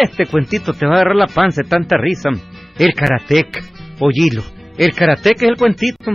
Este cuentito te va a agarrar la panza de tanta risa. El karatec, oílo. El karatec es el cuentito.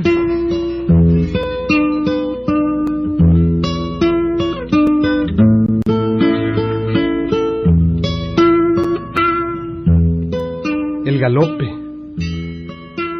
El galope,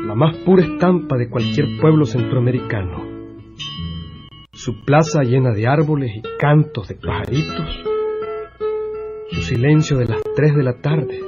la más pura estampa de cualquier pueblo centroamericano. Su plaza llena de árboles y cantos de pajaritos. Su silencio de las tres de la tarde.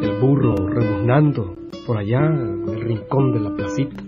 El burro rebuznando por allá en el rincón de la placita.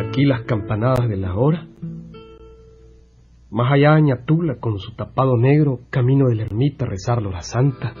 Aquí las campanadas de la hora. Más allá Ñatula con su tapado negro, camino de la ermita a rezar la santa.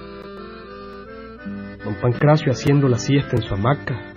Don Pancracio haciendo la siesta en su hamaca.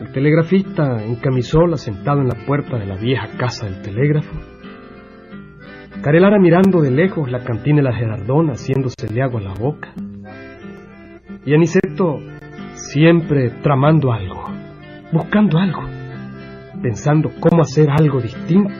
El telegrafista en camisola sentado en la puerta de la vieja casa del telégrafo. Carelara mirando de lejos la cantina de la Gerardona haciéndosele agua a la boca. Y Aniceto siempre tramando algo, buscando algo, pensando cómo hacer algo distinto.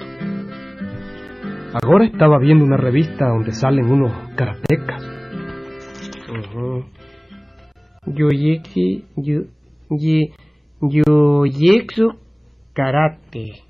Ahora estaba viendo una revista donde salen unos karatecas. Yoyexi, yo, ye, yoyexu karate.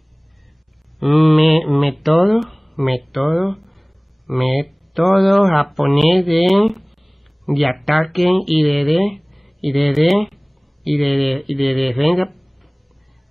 Me, método, método, método japonés de, de ataque y de, de y de, de y de, de, defensa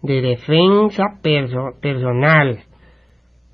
de defensa perso, personal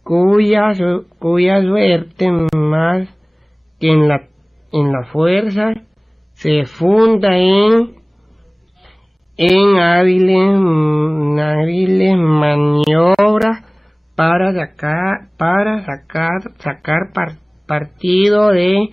cuya suerte más que en la, en la fuerza se funda en en hábiles, maniobras para sacar para sacar sacar par- partido de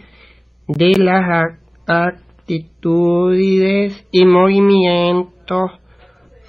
las ac- actitudes y movimientos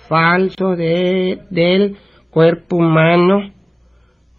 falsos de, del cuerpo humano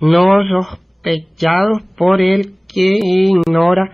no sospechados por el que ignora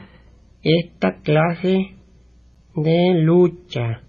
esta clase de lucha.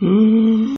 Mm.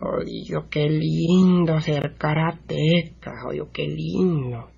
Oye, qué lindo ser karateca, oye, qué lindo.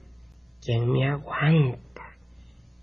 ¿Quién me aguanta?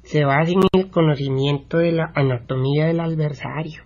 Se basa en el conocimiento de la anatomía del adversario.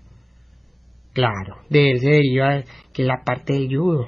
Claro, de él se deriva que la parte del judo.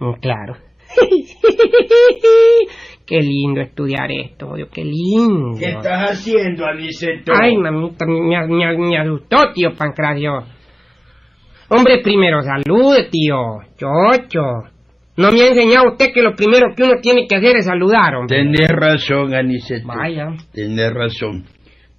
Mm, Claro. qué lindo estudiar esto, oye, qué lindo. ¿Qué estás haciendo, Aniceto? Ay, mamita, me, me, me asustó, tío Pancracio. Hombre, primero salude, tío. Chocho. No me ha enseñado usted que lo primero que uno tiene que hacer es saludar, hombre. Tenés razón, Aniceto. Vaya. Tenés razón.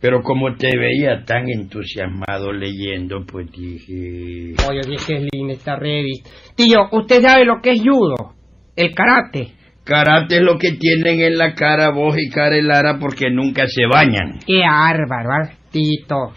Pero como te veía tan entusiasmado leyendo, pues dije... Oye, dije que es linda esta revista. Tío, ¿usted sabe lo que es judo? El karate. Karate es lo que tienen en la cara vos y Carelara porque nunca se bañan. Qué bárbaro. Tito.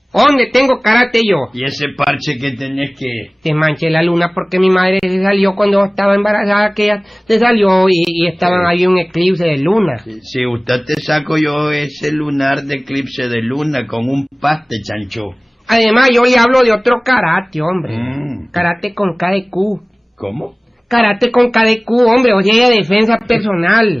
¿Dónde tengo karate yo? Y ese parche que tenés que... Te manché la luna porque mi madre se salió cuando estaba embarazada, que ella se salió y, y estaba ahí un eclipse de luna. Si usted te saco yo ese lunar de eclipse de luna con un paste chancho. Además, yo le hablo de otro karate, hombre. Mm. Karate con KDQ. ¿Cómo? Karate con KDQ, hombre, o sea, de defensa personal.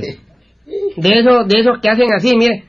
De esos, de esos que hacen así, mire.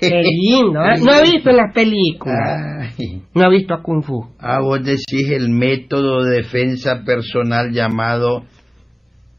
Qué lindo, ¿eh? No ha visto en las películas. Ay. No ha visto a Kung Fu. Ah, vos decís el método de defensa personal llamado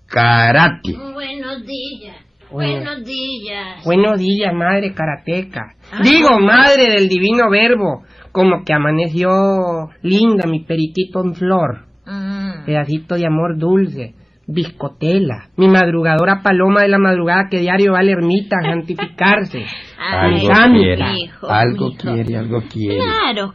karate. Buenos días. Bueno. Buenos días. Buenos días, madre karateca. Ah, Digo, madre del divino verbo. Como que amaneció linda mi periquito en flor. Mm. pedacito de amor dulce, biscotela, mi madrugadora paloma de la madrugada que diario va a la ermita a santificarse. Ay, Algo quiere, hijo, algo mijo. quiere, algo quiere. Claro,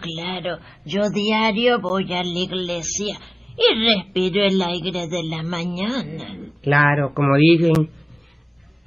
claro. Yo diario voy a la iglesia y respiro el aire de la mañana. Claro, como dicen,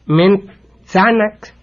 men sanax,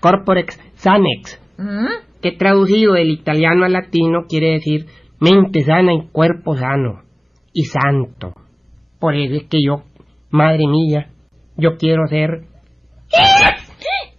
corporex sanex, ¿Mm? que traducido del italiano al latino quiere decir mente sana y cuerpo sano y santo. Por eso es que yo, madre mía, yo quiero ser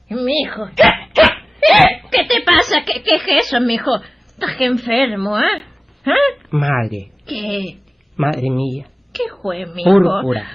Mijo. ¿Qué te pasa? ¿Qué, qué es eso, mijo? Estás enfermo, ¿eh? ¿Ah? madre. ¿Qué? Madre mía. ¿Qué fue, mijo? Púrpura.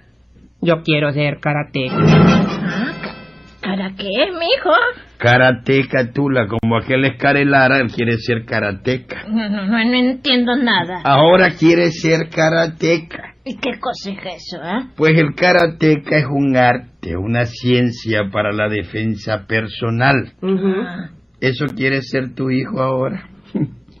Yo quiero ser karateca. Ah, ca- ¿Para qué, mijo? Karateca tula, como aquel escarelara quiere ser karateca. No, no, no, no entiendo nada. Ahora quiere ser karateca. ¿Y qué cosa es eso, eh? Pues el karateca es un arte, una ciencia para la defensa personal. Ah, ¿Eso quiere ser tu hijo ahora?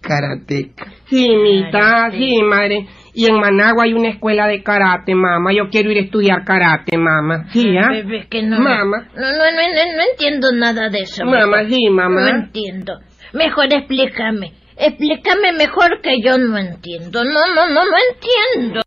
karateca. Sí, mita, sí, madre. Y en Managua hay una escuela de karate, mamá. Yo quiero ir a estudiar karate, mamá. Sí, ¿ah? bebé, es que no, Mamá. No, no, no, no, no entiendo nada de eso. Mamá, sí, mamá. No entiendo. Mejor explícame. Explícame mejor que yo no entiendo. No, no, no, no entiendo.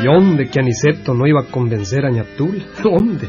¿Y dónde que Aniceto no iba a convencer a Ñatula? ¿Dónde?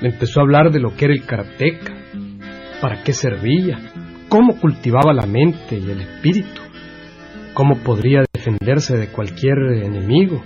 Le empezó a hablar de lo que era el karateca, para qué servía, cómo cultivaba la mente y el espíritu, cómo podría defenderse de cualquier enemigo.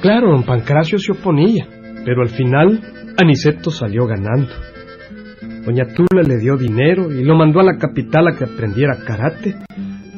Claro, don Pancracio se oponía, pero al final Aniceto salió ganando. Doña Tula le dio dinero y lo mandó a la capital a que aprendiera karate,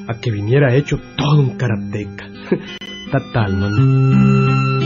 a que viniera hecho todo un karateca. Tatal, man.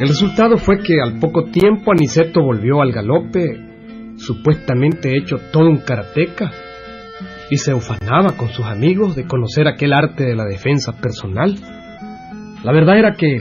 El resultado fue que al poco tiempo Aniceto volvió al galope, supuestamente hecho todo un karateca, y se ufanaba con sus amigos de conocer aquel arte de la defensa personal. La verdad era que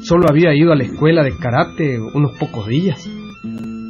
solo había ido a la escuela de karate unos pocos días,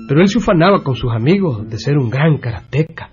pero él se ufanaba con sus amigos de ser un gran karateca.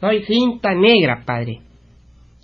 Soy cinta negra, padre.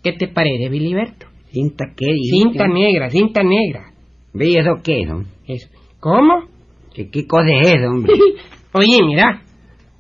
¿Qué te parece, Biliberto? ¿Cinta qué? dice? Cinta negra, cinta negra. ¿Ve y eso qué, don? Eso. ¿Cómo? ¿Qué, qué cosa es eso, hombre? Oye, mira.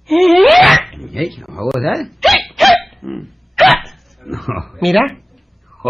Mira.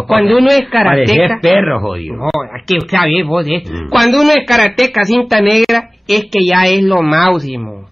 Cuando uno es karateca... perro, jodido. No, aquí sabes vos, eh. Mm. Cuando uno es karateca cinta negra, es que ya es lo máximo.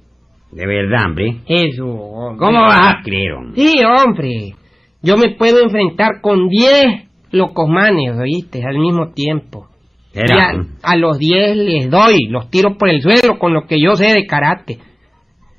De verdad, hombre. Eso, hombre. ¿Cómo vas a creer, hombre? Sí, hombre. Yo me puedo enfrentar con 10 locosmanes, ¿oíste? Al mismo tiempo. Y a, a los 10 les doy, los tiro por el suelo con lo que yo sé de karate.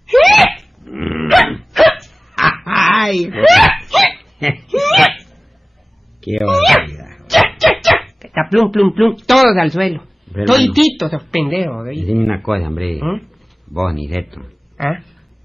Ay, Qué barbaridad. Está plum, plum, plum, todos al suelo. Pero Todititos, esos pendejos, ¿oíste? Dime una cosa, hombre. ¿Mm? Vos, Niceto. ¿Ah?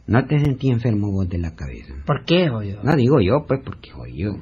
¿No te sentí enfermo vos de la cabeza? ¿Por qué, jodido? No digo yo, pues, porque jodido.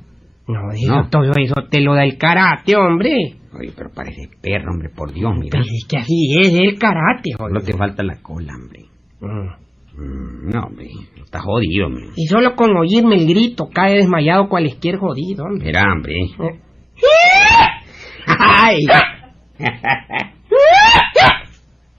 No, eso, No. todo eso te lo da el karate, hombre. Oye, pero parece perro, hombre, por Dios, mira. Pero es que así es el karate, jodido. te falta la cola, hombre. Mm. Mm, no, hombre, está jodido, hombre. Y solo con oírme el grito cae desmayado cualquier jodido, hombre. Mira, hombre. ¡Ay!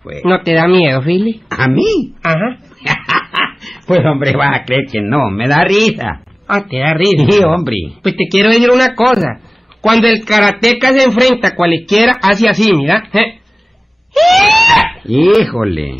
Pues, ¿No te da miedo, Philly? ¿A mí? Ajá. Pues, hombre, vas a creer que no, me da risa. Ah, te da risa. Sí, hombre. Pues te quiero decir una cosa. Cuando el karateca se enfrenta a cualquiera, hace así, mira. Híjole.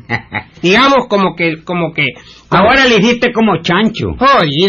Digamos como que, como que... Ahora le hiciste como chancho.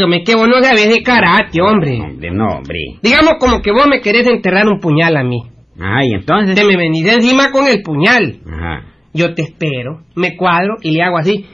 Me que vos no sabés de karate, hombre. Hombre, no, hombre. Digamos como que vos me querés enterrar un puñal a mí. Ay, entonces. Te me venís encima con el puñal. Ajá. Yo te espero, me cuadro y le hago así.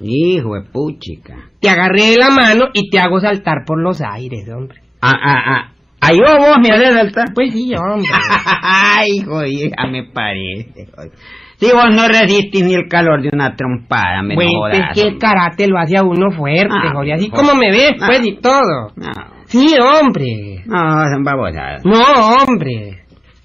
Hijo de puchica. Te agarré de la mano y te hago saltar por los aires, hombre. Ah, ah, ah. Ay, vos, vos me haces saltar. Pues sí, hombre. Ay, joder, ya me parece. joder. Si vos no resistís ni el calor de una trompada, me Pues no jodas, es que el karate lo hace a uno fuerte, Ah, joder. Así joder. como me ves, Ah. pues, y todo. No, Sí, hombre. no, son babosadas. No, hombre.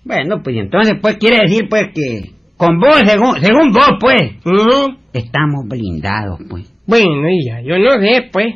Bueno, pues entonces, pues quiere decir, pues, que con vos, según, según vos, pues, Ujú. estamos blindados, pues. Bueno, y ya, yo no sé, pues.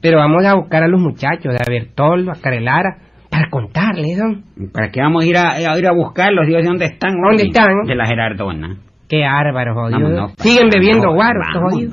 Pero vamos a buscar a los muchachos, a Bertoldo, a Carelara, para contarles, ¿no? ¿Para qué vamos a ir a, a ir a buscarlos? Dios, ¿de dónde están? ¿Dónde están? De la Gerardona. Qué árbaro, jodido. Vámonos, Siguen bebiendo guaro, jodidos.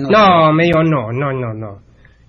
no. No, me dijo, no, no, no, no.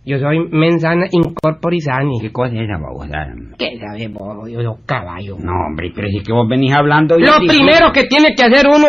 Yo soy mensana incorpori sani. ¿Qué cosa es esa babosada? ¿Qué sabes vos, jodido, los caballos? No, hombre, pero si es que vos venís hablando... yo Lo digo- primero que tiene que hacer uno,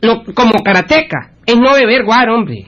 lo, como karateca, es no beber guaro, hombre.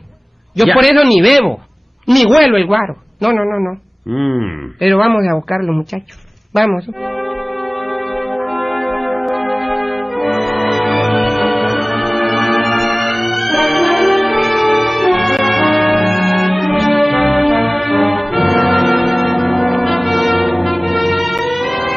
Yo Ya. por eso ni bebo, ni huelo el guaro. No, no, no, no. Mm. Pero vamos a buscarlo, muchachos. Vamos.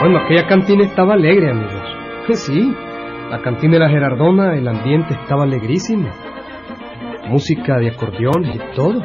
Bueno, aquella cantina estaba alegre, amigos. Sí, la cantina de la Gerardona, el ambiente estaba alegrísimo. Música de acordeones y todo.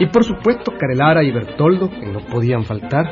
Y por supuesto, Carelara y Bertoldo, que no podían faltar.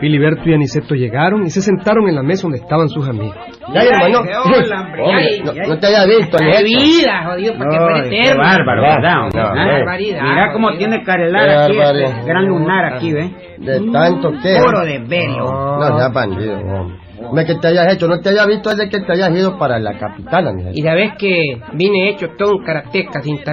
Filiberto y Aniceto llegaron y se sentaron en la mesa donde estaban sus amigos. Ya, hermano. Hombre, no- no, te haya visto, ¡Qué vida, jodido! ¿Para qué No, qué eterno? bárbaro, ¿verdad? No, no. barbaridad, Mira cómo jodido. tiene Carelar aquí, este gran lunar aquí, ¿ves? De tanto que. Oro de velo. No, ya bandido, hombre. Hombre, que te hayas hecho, no te haya visto desde que te hayas ido para la capital, Ángel. Y sabes que vine hecho todo un karateca cinta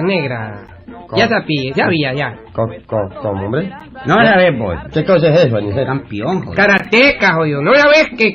negra. Ya sabía, ya había, ya. ¿Cómo, cómo, cómo, hombre? No la ves vos. ¿Qué cosa es eso, Anicet? Campeón, joder. Karateca, jodido. ¿No la ves que...?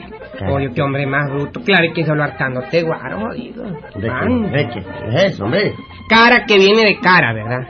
Oye, qué hombre más bruto. Claro que solo hartándote, guaro, jodido. ¿De Man. qué, de qué es eso, hombre? Cara que viene de cara, ¿verdad?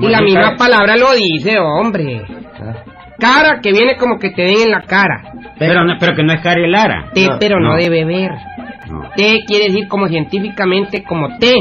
Y la misma cara- palabra lo dice, hombre. Ah, Cara que viene como que te den en la cara. Pero, no- pero que no es Carelara. Té, No, pero no. no. de beber. Té quiere decir como científicamente como té.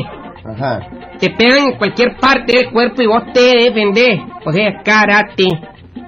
Ajá. Te pegan en cualquier parte del cuerpo y vos te defendés. O sea, karate.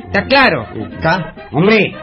¿Está claro? ¿Y K? Hombre,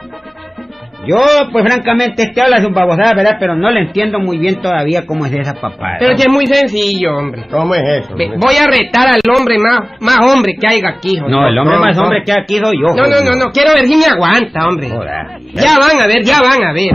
yo, pues francamente, este habla sus babosadas, ¿verdad? Pero no le entiendo muy bien todavía cómo es esa papada. Pero si es muy sencillo, hombre. ¿Cómo es eso? Hombre? Voy a retar al hombre más, más hombre que haya aquí, joder. No, el hombre No, más no. hombre que aquí soy yo. No, no, no, no, quiero ver si me aguanta, hombre. Joder. Ya van a ver, ya van a ver.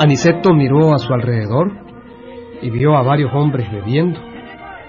Aniceto miró a su alrededor y vio a varios hombres bebiendo.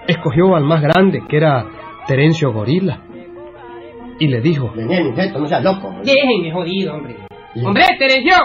Escogió al más grande, que era Terencio Gorila, y le dijo, Vení, Anicet, no seas loco. hombre. Déjenme jodido, hombre. Sí. Hombre, Terencio.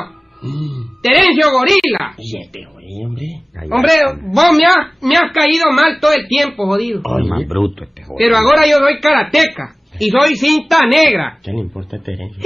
Terencio Gorila. Y este, güey, hombre. Ay, Hombre, ay, vos me has, me has caído mal todo el tiempo, jodido. ay, más bruto este joder. Pero ahora yo soy karateca y soy cinta negra. ¿Qué le importa a Terencio?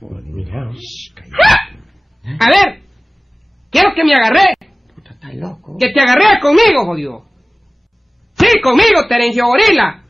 Joder, Mira, A ver, quiero que me agarré. puta, estás loco. Que te agarré conmigo, jodido. Sí, conmigo, Terencio Gorila.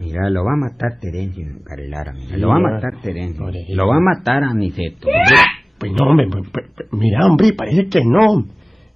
Mira, lo va a matar Terencio Carelara. Mira, lo va a matar Terencio. Lo va a matar Aniceto. Pues no, hombre, pues, pues, pues, mira, hombre, parece que no.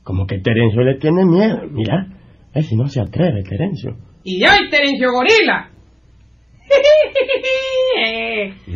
Como que Terencio le tiene miedo. Mira, a ver si no se atreve, Terencio. Y ya Terencio Gorila.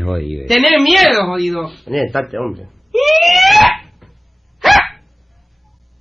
Jodido. Tener miedo, jodido. Estate, hombre.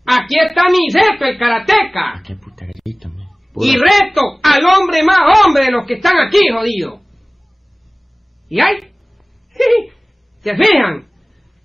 Aquí está Niceto, el karateca. Qué puta hombre. Y reto al hombre más hombre de los que están aquí, jodido. ¿Y ay? ¿Se fijan?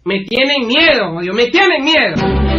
Me tienen miedo, jodido, me tienen miedo.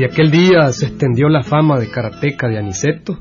Desde aquel día se extendió la fama de karateca de Aniceto.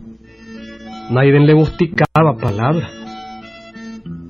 Naiden le busticaba palabra.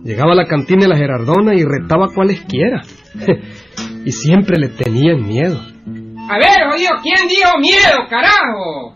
Llegaba a la cantina de la Gerardona y retaba cualesquiera. y siempre le tenían miedo. A ver, jodido, ¿quién dijo miedo, carajo?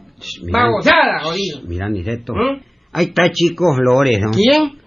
Babosada, jodido. mira Aniceto. ¿Mm? Ahí está Chico Flores, ¿no? ¿Quién?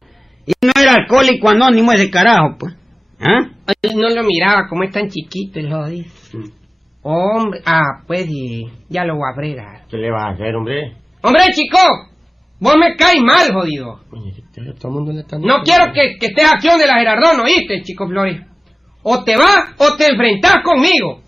Y no era alcohólico anónimo ese carajo, pues. ¿Ah? Ay, no lo miraba, como es tan chiquito el jodido. Hombre, ah, pues sí, ya lo voy a fregar. ¿Qué le vas a hacer, hombre? Hombre, chico, vos me caes mal, jodido. Oye, todo el mundo le está... No quiero que, que estés acción de la Gerardón, ¿oíste, chico Flores? O te vas o te enfrentás conmigo.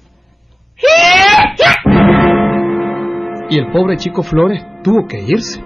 Y el pobre chico Flores tuvo que irse.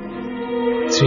Sí.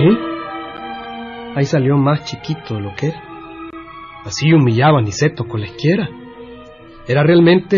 Ahí salió más chiquito de lo que era. Así humillaba a Niceto cualesquiera. Era realmente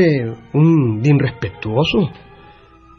un irrespetuoso.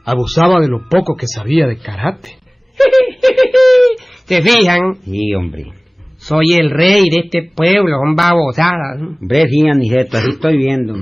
Abusaba de lo poco que sabía de karate. ¿Se fijan? Sí, hombre. Soy el rey de este pueblo, son babosadas. Hombre, sí, Aniceto, así estoy viendo.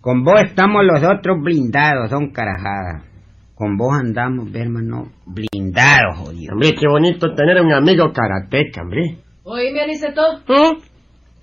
Con vos estamos los otros blindados, son carajadas. Con vos andamos, hermano, blindados, jodido. Hombre, qué bonito tener un amigo karateca, hombre. Oíme, Aniceto, ¿Mm?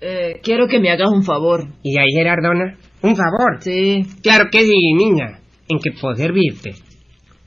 Eh, quiero que me hagas un favor. Y ahí, Gerardona, un favor. Sí. Claro que sí, niña. ¿En qué puedo servirte?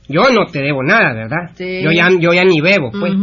Yo no te debo nada, ¿verdad? Sí. Yo ya, yo ya ni bebo, pues.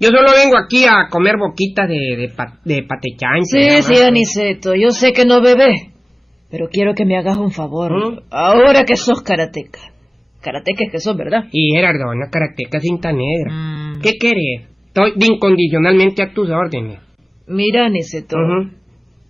Yo solo vengo aquí a comer boquitas de, de, pa- de. Sí, nada sí, más. Aniceto, yo sé que no bebés, pero quiero que me hagas un favor. ¿Mm? Ahora que sos karateca. Karateca es que sos, ¿verdad? Y Gerardona, karateca cinta negra. Mm. ¿Qué querés? Estoy incondicionalmente a tus órdenes. Mira, Aniceto, Ujú.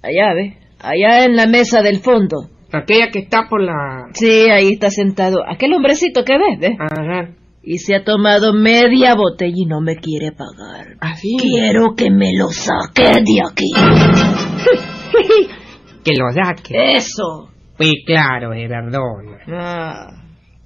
allá, ¿ves? Allá en la mesa del fondo. Aquella que está por la... Sí, ahí está sentado aquel hombrecito que ves, ¿ves? Ajá. Y se ha tomado media botella y no me quiere pagar. Así. Quiero que me lo saques de aquí. Que lo saque. Eso. Pues claro, Gerardona. Ah.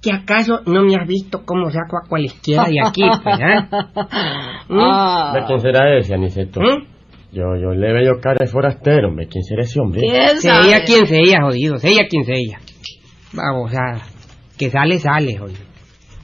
¿Que acaso no me has visto cómo saco a cualquiera de aquí, pues, eh? Ah. ¿De quién será ese, Aniceto? ¿Mm? Yo, yo le veo cara de forastero, hombre. ¿Quién será ese hombre? ¿Quién Se sabe? ella quien se ella, jodido. Se ella quien se ella. Babosada. Que sale, sale, jodido.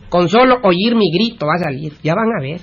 Con solo oír mi grito va a salir. Ya van a ver.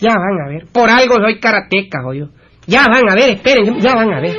Ya van a ver. Por algo soy karateca, jodido. Ya van a ver, esperen, ya van a ver.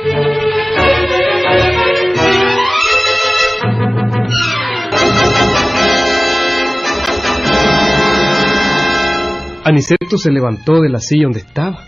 Aniceto se levantó de la silla donde estaba.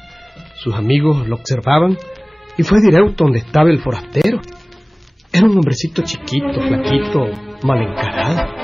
Sus amigos lo observaban y fue directo donde estaba el forastero. Era un hombrecito chiquito, flaquito, mal encarado.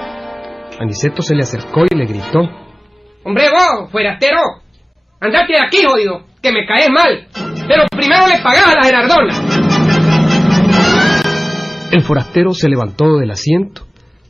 Aniceto se le acercó y le gritó. Hombre, vos, fuerastero. Andate de aquí, jodido, que me caes mal. Pero primero le pagás a la Gerardona. El forastero se levantó del asiento,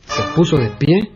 se puso de pie,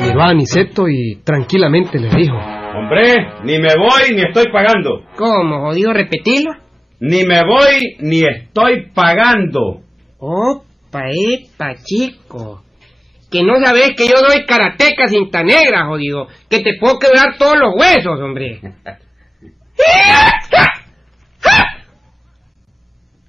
miró a Aniceto y tranquilamente le dijo. Hombre, ni me voy ni estoy pagando. ¿Cómo, jodido, repetirlo? Ni me voy ni estoy pagando. Opa, epa, chico. Que no sabes que yo doy karateca cinta negra, jodido. Que te puedo quebrar todos los huesos, hombre.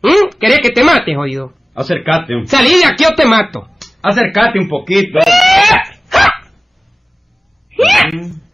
¿Mm? ¿Querés que te mate, jodido? Acércate, un- Salí de aquí o te mato. acércate un poquito.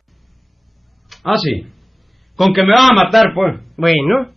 Ah, sí. Con que me vas a matar, pues. Bueno.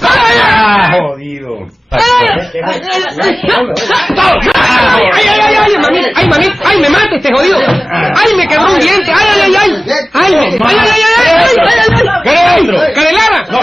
¡Ah, jodido! ¡Ay, ay, ay, ay, mami! ¡Ay, mami! ¡Ay, me mata este jodido! ¡Ay, me quebró un diente! ¡Ay, ay, ay, ay! ¡Ay, ay, ay, ay, ay, ay, ay, ay, ay! ¡Carelandro! ¡Carelara! No.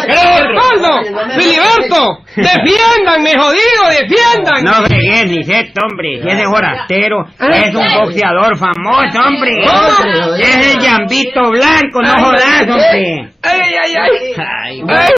¡Osvaldo! ¡Filiberto! ¡Defiéndanme, jodido! ¡Defiendan! No fregues, Niceto, hombre. Si ese forastero es un boxeador famoso, hombre. ¿Cómo? Es el Llambito Blanco, no jodas, hombre. ¡Ay, ay, ay! Ay, ¡Ay!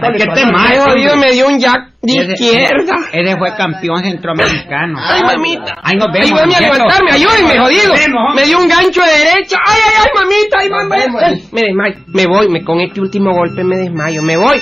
¿por qué te ¡Ay, jodido! Me dio un jack de Ese- izquierda. Ese fue campeón centroamericano. ¡Ay, mamita! Ahí nos vemos. Ayúdame a levantarme, ayúdenme, jodido. Me dio un gancho de derecha. ¡Ay, ay, ay, mamita! ¡Ay, mamita! Me desmayo. Me voy, me, con este último golpe me desmayo. Me voy.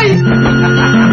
¡Ay!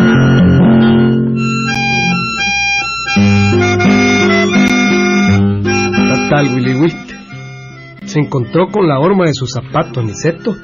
Tal Willy Witt se encontró con la horma de sus zapatos, Niceto.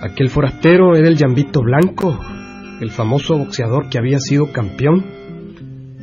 Aquel forastero era el Llambito Blanco, el famoso boxeador que había sido campeón.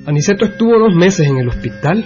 Aniceto estuvo dos meses en el hospital,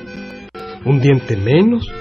un diente menos,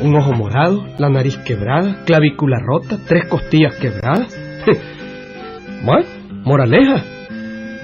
un ojo morado, la nariz quebrada, clavícula rota, tres costillas quebradas. bueno, moraleja.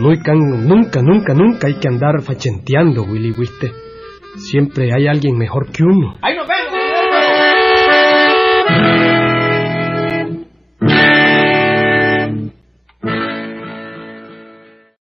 Nunca, nunca, nunca, nunca hay que andar fachenteando, Willy Wiste. Siempre hay alguien mejor que uno. ¡Ahí nos vemos!